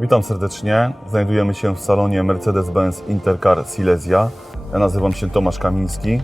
Witam serdecznie. Znajdujemy się w salonie Mercedes-Benz Intercar Silesia. Ja nazywam się Tomasz Kamiński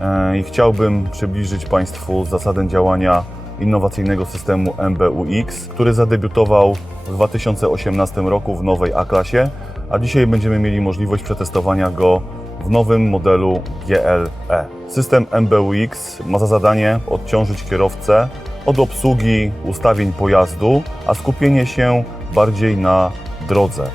e, i chciałbym przybliżyć Państwu zasadę działania innowacyjnego systemu MBUX, który zadebiutował w 2018 roku w nowej A-klasie, a dzisiaj będziemy mieli możliwość przetestowania go w nowym modelu GLE. System MBUX ma za zadanie odciążyć kierowcę od obsługi ustawień pojazdu, a skupienie się bardziej na drodze.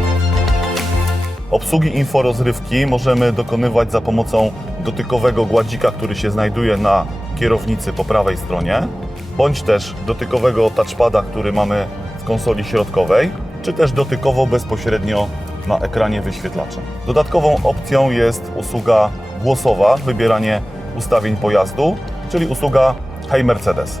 Obsługi inforozrywki możemy dokonywać za pomocą dotykowego gładzika, który się znajduje na kierownicy po prawej stronie, bądź też dotykowego touchpada, który mamy w konsoli środkowej, czy też dotykowo bezpośrednio na ekranie wyświetlacza. Dodatkową opcją jest usługa głosowa, wybieranie ustawień pojazdu, czyli usługa Hey Mercedes.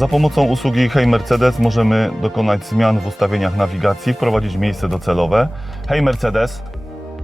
Za pomocą usługi Hey Mercedes możemy dokonać zmian w ustawieniach nawigacji, wprowadzić miejsce docelowe. Hey Mercedes,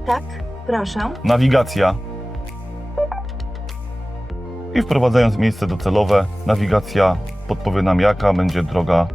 Tak, proszę. nawigacja. I wprowadzając miejsce docelowe, nawigacja podpowie nam jaka będzie droga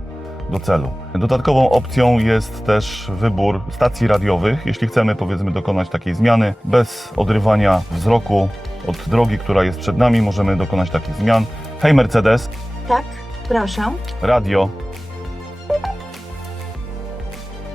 do celu. Dodatkową opcją jest też wybór stacji radiowych. Jeśli chcemy powiedzmy dokonać takiej zmiany bez odrywania wzroku od drogi, która jest przed nami, możemy dokonać takich zmian. Hey Mercedes, Tak, proszę. radio.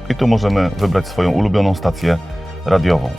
I tu możemy wybrać swoją ulubioną stację radiową.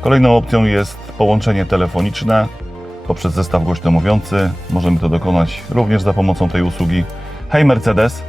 Kolejną opcją jest połączenie telefoniczne poprzez zestaw głośno mówiący. Możemy to dokonać również za pomocą tej usługi. Hej Mercedes,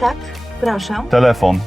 Tak, proszę. telefon.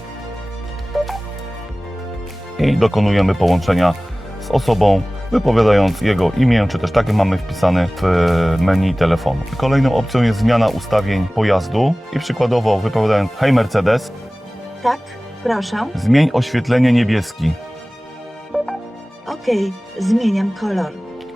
I dokonujemy połączenia z osobą, wypowiadając jego imię, czy też takie mamy wpisane w menu telefonu. Kolejną opcją jest zmiana ustawień pojazdu i przykładowo wypowiadając Hej Mercedes, Tak, proszę. zmień oświetlenie niebieski. Okej, zmieniam kolor.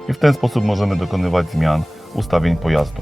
I w ten sposób możemy dokonywać zmian ustawień pojazdu.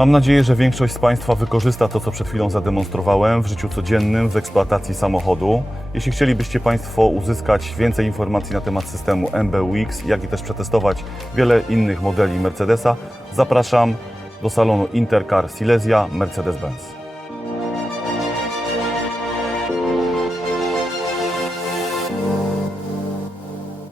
Mam nadzieję, że większość z Państwa wykorzysta to, co przed chwilą zademonstrowałem w życiu codziennym, w eksploatacji samochodu. Jeśli chcielibyście Państwo uzyskać więcej informacji na temat systemu MBUX, jak i też przetestować wiele innych modeli Mercedesa, zapraszam do salonu Intercar Silesia Mercedes-Benz.